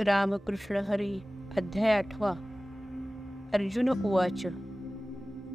रामकृष्ण हरी अध्याय आठवा. अर्जुन उवाच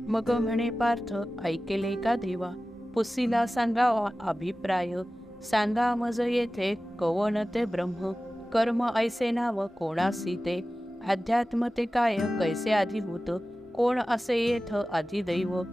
मग म्हणे पार्थ ऐकेले का देवा? पुसीला सांगावा अभिप्राय. सांगा मज येथे कवन ते ब्रह्म? कर्म ऐसे नाव कोणासी ते? अध्यात्म ते काय कैसे आधिभूत कोण असे येथ अधिदैव?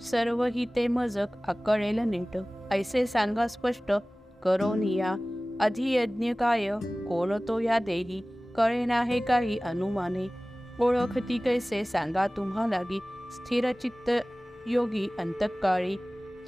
सर्व ही ते मजक आकळेल नीट. ऐसे सांगा स्पष्ट करोनिया. अधियज्ञ काय कोणतो या देही कळेना हे काही अनुमाने. ओळखती कैसे सांगा तुम्हाला लागी स्थिरचित्त योगी अंतकाळी.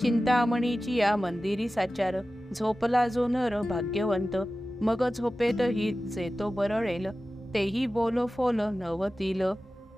चिंतामणीची या मंदिरी साचार. झोपला जो नर भाग्यवंत. मग झोपेतही जे तो बरळेल तेही बोलो फोल नवतील.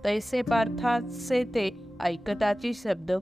तैसे पार्थाचे ते ऐकताची शब्द.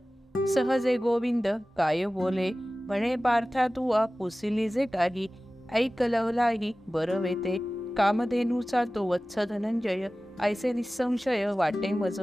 सहजे गोविंद काय बोले. म्हणे पार्था तू पुसिली जे काही. ऐकलवलाही बरं वेते. कामधेनूचा तो वत्स धनंजय ऐसे निसंशय वाटे मज.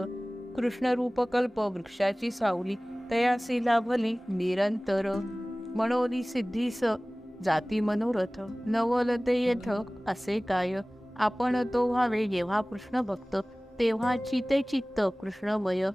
कृष्णरूपकल्प वृक्षाची सावली तयासी लाभली निरंतर. मनोली सिद्धीस जाती मनोरथ नवलते येथ असे काय. आपण तो व्हावे जेव्हा कृष्ण भक्त तेव्हा चिते चित्त कृष्णमय.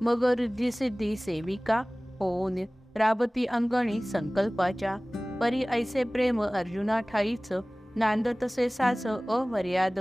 मग रिद्धी सिद्धी सेविका होऊन राबती अंगणी संकल्पाच्या. परी ऐसे प्रेम अर्जुना ठाईच नांद तसे साच अमर्याद.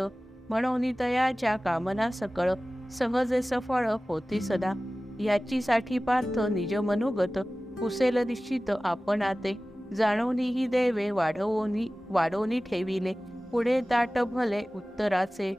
म्हणून तयाच्या कामना सकळ सहजे सफळ होती सदा. याची साठी पार्थ निज मनोगत कुसेल निश्चित आपण आते जाणवनी ही देवे वाढवोनी वाढवणी ठेविले. पुढे ताट भले उत्तराचे.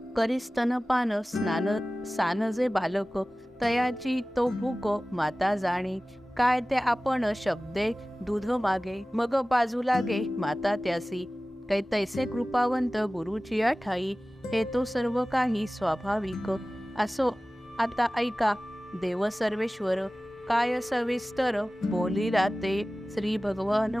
करी स्तनपान स्नान सानजे बालक. तयाची तो भूक माता जाणे. काय ते आपण शब्दे दूध मागे मग बाजू लागे माता त्यासी. कै तैसे कृपावंत गुरुची ठाई हे तो सर्व काही स्वाभाविक. असो आता ऐका देव सर्वेश्वर काय सविस्तर बोली ते श्री भगवान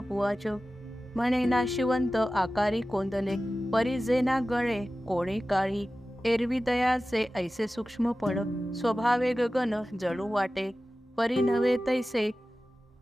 पुवाच म्हणे ना शिवंत आकारी कोंदले परिजेना गळे कोणे काळी. एरवी दयाचे ऐसे सूक्ष्मपण स्वभावे गगन जळू वाटे. परी नव्हे तैसे.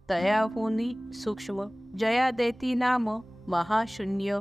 तयाहुनी सूक्ष्म. जया देती नाम महाशून्य.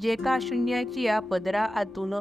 जे का शून्याची या पदरा आतून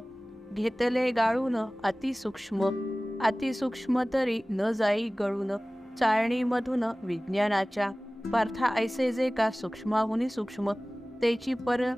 घेतले गाळून अतिसूक्ष्म अतिसूक्ष्म तरी न जाई गळून. चाळणीमधून विज्ञानाच्या. पार्था ऐसे जे का सूक्ष्माहुनी सूक्ष्म. तेची पर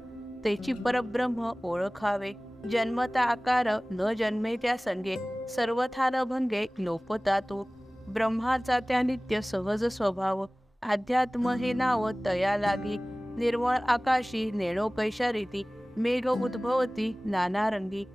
तेची परब्रह्म ओळखावे. जन्मता आकार न जन्मे त्या संगे. सर्वथा न भंगे लोपता तो. ब्रह्माचा त्या नित्य सहज स्वभाव अध्यात्म हे नाव तया लागी निर्मळ आकाशी नेणो कैशारीती मेघ उद्भवती नाना रंगी.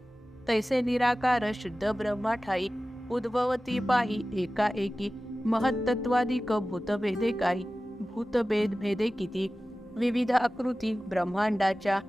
तैसे निराकार शुद्ध ब्रह्मा ठाई उद्भवती पाही एका एकी महत्त्वाधिक भूतभेदे काही भूतभेद भेदे किती? विविध आकृती ब्रह्मांडाच्या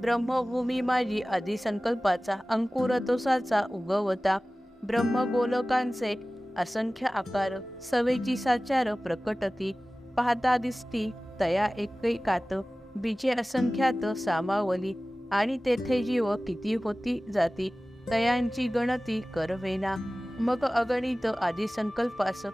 ब्रह्मभूमी माझी अधिसंकल्पाचा अंकुरतोसाचा उगवता ब्रह्मगोलकांचे असंख्य आकार सवेची साचार प्रकटती पाहता दिसती तया एकैकात बीजे असंख्यात सामावली आणि तेथे जीव किती होती जाती तयांची गणती करवेना. मग अगणित आदी संकल्पास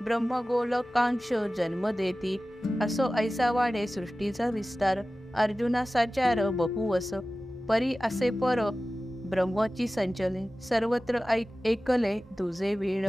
ब्रह्मगोलकांश जन्म देती असो ऐसा वाढे सृष्टीचा विस्तार अर्जुना साचार बहुवस परी असे पर ब्रह्मची संचले सर्वत्र ऐक एकले तुझे वीण.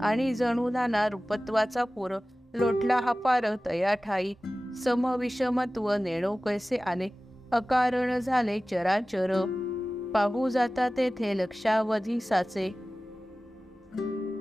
आणि जणू नाना रूपत्वाचा पोर लोटला अपार तया ठाई समविषमत्व नेणो कैसे आले अकारण झाले चराचर. पाहू जाता तेथे लक्षावधी साचे.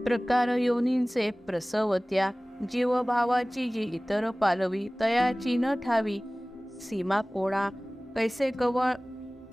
प्रकार योनींचे प्रसवत्या जीवभावाची जी इतर पालवी तयाची न ठावी. सीमा कोणा? कैसे कवळ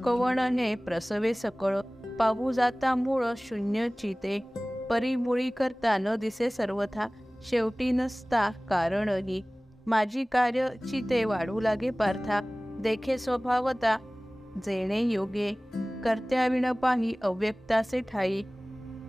कवणने प्रसवे सकळ? पाहू जाता मूळ शून्य चिते. परिमुळी करता न दिसे सर्वथा शेवटी नसता कारणही माझी कार्य चिते वाढू लागे पार्था देखे स्वभावता जेणे योगे. कर्त्याविण पाही अव्यक्तासे ठाई.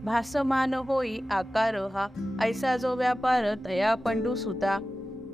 भासमान होई आकार हा ऐसा जो व्यापार तया पंडू सुता.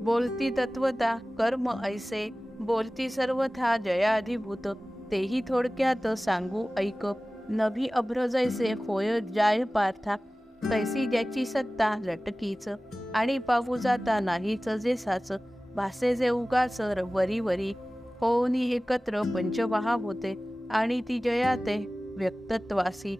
बोलती तत्वता कर्म ऐसे बोलती सर्वथा जयाधिभूत. तेही थोडक्यात सांगू ऐक नभी अभ्र जैसे होय जाय पार्था. तैसी ज्याची सत्ता लटकीच आणि पाहू जाता नाहीच जे साच भासे जे उगाच वरी वरी होऊनी एकत्र पंचमहा होते आणि ती जया ते व्यक्तत्वासी.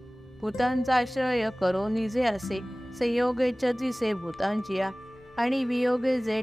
भूतांचा आश्रय करोनी जे असे संयोगेच दिसे भूतांचिया आणि वियोगे जे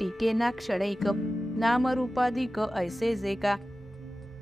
टीकेना क्षणैक नामरूपाधिक ऐसे जे का.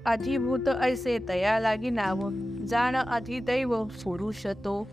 अधिभूत ऐसे तया लागी नाव जाण अधिदैव पुरुष तो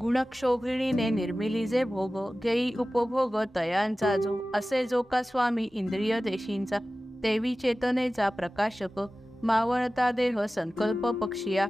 गुणक्षोभिणीने निर्मिली जे भोग घेई उपभोग तयांचा जो असे जो का स्वामी इंद्रिय देशींचा देवी चेतनेचा प्रकाशक मावळता देह संकल्प पक्षिया.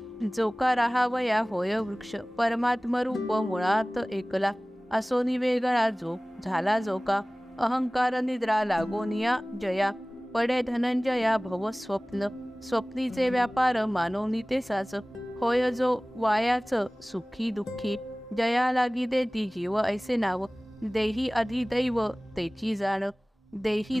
जो का राहावया होय वृक्ष परमात्मरूप मुळात एकला असो निवेगळा जो झाला जो का अहंकार निद्रा लागोनिया जया पडे धनंजया भव स्वप्न स्वप्नीचे व्यापार मानवनी ते साच होय जो वायाच सुखी दुःखी जया लागी देती जीव ऐसे नाव देही अधिदैव तेची जाण. देही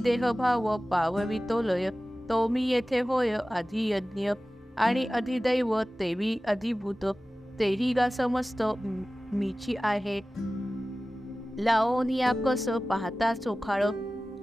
देहभाव पाववितो लय तो मी येथे होय अधियज्ञ आणि अधिदैव तेवी अधिभूत तेही गा समस्त मीची आहे. लाओनिया कस पाहता चोखाळ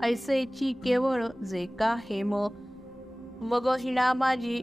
ऐसेची केवळ जे का हेम. मग हिणा माझी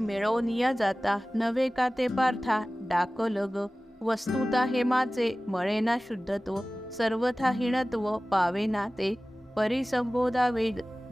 मिळवनिया जाता. नवे का ते पार्था? डाक लग. वस्तुता हेमाचे मळेना शुद्धत्व. सर्वथा हिणत्व पावेना ते. परिसंबोधावे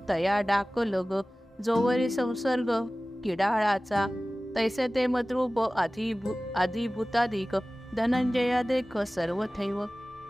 तया डाक लग. जोवरी संसर्ग किडाळाचा. तैसे ते मतरूप अधिभू अधिभूताधिक. धनंजया देख सर्वथैव.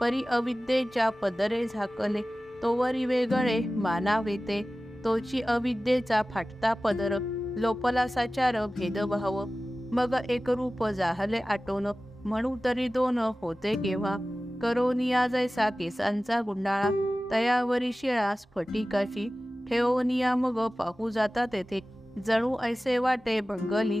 परी अविद्येच्या पदरे झाकले. तोवरी वेगळे मानावे ते. तोची अविद्येचा फाटता पदर. लोपलासाचार भेद भेदभाव मग एक रूप जाहले आटोन म्हणू तरी दोन होते केव्हा. करोनिया जैसा केसांचा गुंडाळा तयावरी शिळा स्फटिकाची ठेवनिया मग पाहू जाता तेथे. जणू ऐसे वाटे भंगली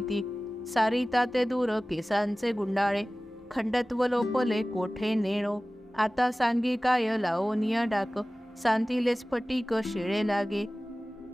ती सारिता ते दूर केसांचे गुंडाळे. खंडत्व लोपले कोठे नेणो. आता सांगी काय लावनिया डाक. सांतीले स्फटिक शिळे लागे.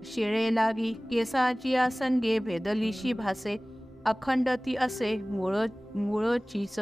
शिळे लागी केसाची आसंगे भेदलीशी भासे अखंड ती असे मुळ मुळचीच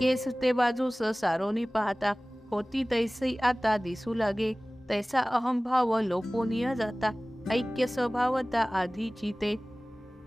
केस ते बाजूस सारोनी पाहता होती तैसी आता दिसू लागे तैसा अहंभाव लोपोनिय जाता ऐक्य स्वभावता आधीची ते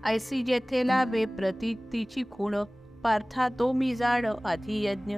ऐसी जेथे लाभे प्रतीतीची खूण पार्था तो मी जाड आधी यज्ञ.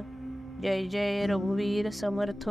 जय जय रघुवीर समर्थ.